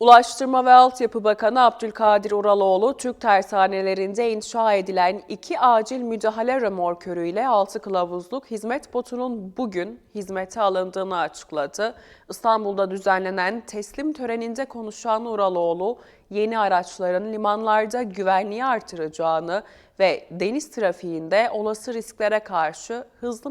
Ulaştırma ve Altyapı Bakanı Abdülkadir Uraloğlu, Türk tersanelerinde inşa edilen iki acil müdahale römorkörüyle 6 kılavuzluk hizmet botunun bugün hizmete alındığını açıkladı. İstanbul'da düzenlenen teslim töreninde konuşan Uraloğlu, yeni araçların limanlarda güvenliği artıracağını ve deniz trafiğinde olası risklere karşı hızlı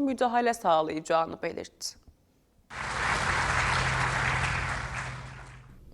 müdahale sağlayacağını belirtti.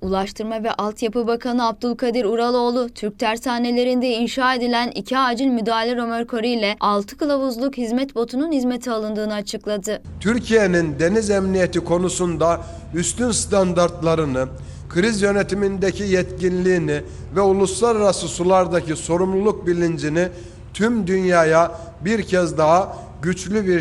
Ulaştırma ve Altyapı Bakanı Abdülkadir Uraloğlu, Türk tersanelerinde inşa edilen iki acil müdahale römorkörü ile 6 kılavuzluk hizmet botunun hizmete alındığını açıkladı. Türkiye'nin deniz emniyeti konusunda üstün standartlarını, kriz yönetimindeki yetkinliğini ve uluslararası sulardaki sorumluluk bilincini tüm dünyaya bir kez daha güçlü bir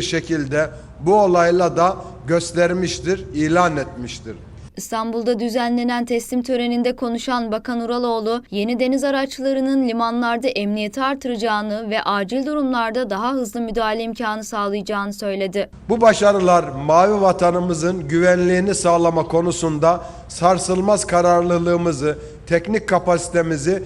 şekilde bu olayla da göstermiştir, ilan etmiştir. İstanbul'da düzenlenen teslim töreninde konuşan Bakan Uraloğlu, yeni deniz araçlarının limanlarda emniyeti artıracağını ve acil durumlarda daha hızlı müdahale imkanı sağlayacağını söyledi. Bu başarılar mavi vatanımızın güvenliğini sağlama konusunda sarsılmaz kararlılığımızı, teknik kapasitemizi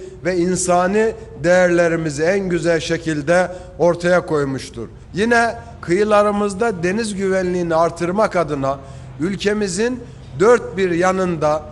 ve insani değerlerimizi en güzel şekilde ortaya koymuştur. Yine kıyılarımızda deniz güvenliğini artırmak adına ülkemizin dört bir yanında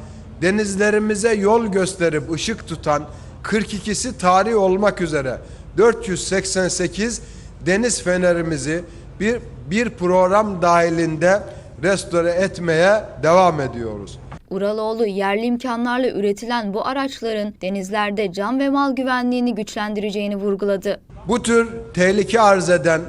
denizlerimize yol gösterip ışık tutan 42'si tarih olmak üzere 488 deniz fenerimizi bir, bir program dahilinde restore etmeye devam ediyoruz. Uraloğlu, yerli imkanlarla üretilen bu araçların denizlerde can ve mal güvenliğini güçlendireceğini vurguladı. Bu tür tehlike arz eden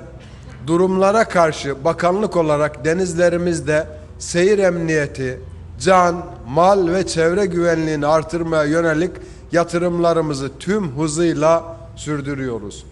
durumlara karşı bakanlık olarak denizlerimizde seyir emniyeti, can, mal ve çevre güvenliğini artırmaya yönelik yatırımlarımızı tüm hızıyla sürdürüyoruz.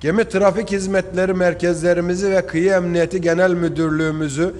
Gemi trafik hizmetleri merkezlerimizi ve kıyı emniyeti genel müdürlüğümüzü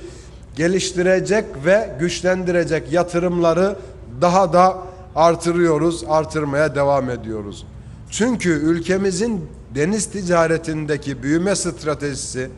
geliştirecek ve güçlendirecek yatırımları daha da artırıyoruz, artırmaya devam ediyoruz. Çünkü ülkemizin deniz ticaretindeki büyüme stratejisi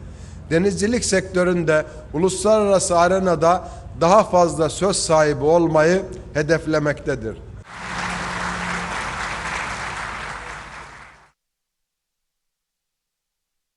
denizcilik sektöründe uluslararası arenada daha fazla söz sahibi olmayı hedeflemektedir.